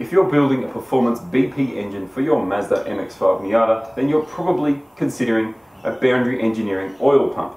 If you're building a performance BP engine for your Mazda MX-5 Miata, then you're probably considering a Boundary Engineering oil pump.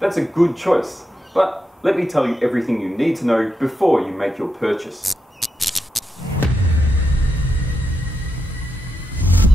That's a good choice, but let me tell you everything you need to know before you make your purchase.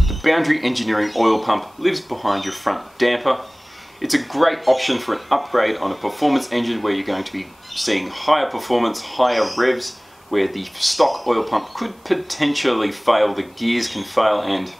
The Boundary Engineering oil pump lives behind your front damper. It's a great option for an upgrade on a performance engine where you're going to be seeing higher performance, higher revs, where the stock oil pump could potentially fail, the gears can fail and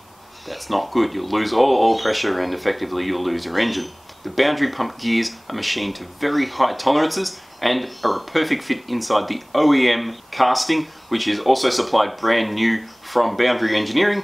that's not good. You'll lose all oil pressure and effectively you'll lose your engine. The boundary pump gears are machined to very high tolerances and are a perfect fit inside the OEM casting, which is also supplied brand new from Boundary Engineering.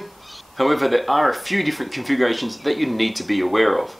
However, there are a few different configurations that you need to be aware of.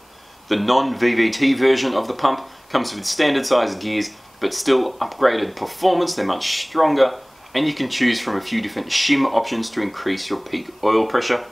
The non-VVT version of the pump comes with standard size gears but still upgraded performance, they're much stronger, and you can choose from a few different shim options to increase your peak oil pressure.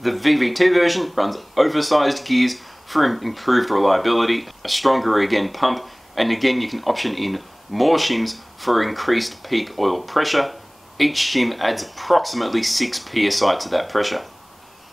The VVT version runs oversized gears for improved reliability, a stronger again pump, and again you can option in more shims for increased peak oil pressure. Each shim adds approximately 6 psi to that pressure.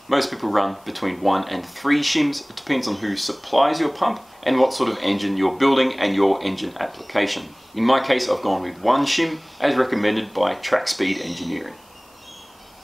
Most people run between 1 and 3 shims, it depends on who supplies your pump and what sort of engine you're building and your engine application. In my case I've gone with one shim as recommended by Track Speed Engineering.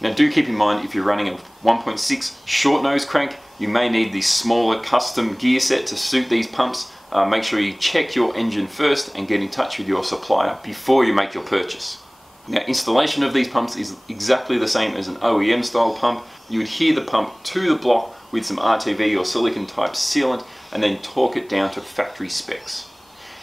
Now do keep in mind if you're running a 1.6 short nose crank you may need the smaller custom gear set to suit these pumps. Uh, make sure you check your engine first and get in touch with your supplier before you make your purchase. Now installation of these pumps is exactly the same as an OEM style pump. You would hear the pump to the block with some RTV or silicon type sealant and then torque it down to factory specs.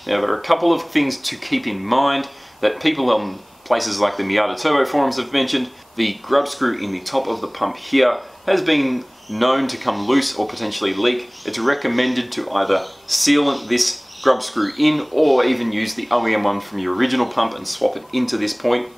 Now there are a couple of things to keep in mind that people on places like the Miata Turbo forums have mentioned. The grub screw in the top of the pump here has been known to come loose or potentially leak. It's recommended to either sealant this grub screw in or even use the OEM one from your original pump and swap it into this point.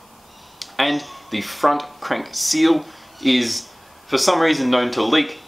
And the front crank seal is for some reason known to leak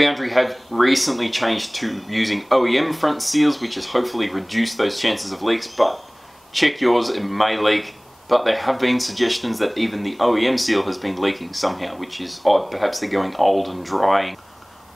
Boundary have recently changed to using OEM front seals, which has hopefully reduced those chances of leaks, but check yours, it may leak. But there have been suggestions that even the OEM seal has been leaking somehow, which is odd. Perhaps they're going old and drying.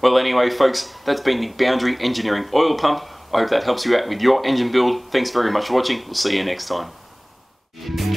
Well anyway folks, that's been the Boundary Engineering Oil Pump. I hope that helps you out with your engine build. Thanks very much for watching. We'll see you next time.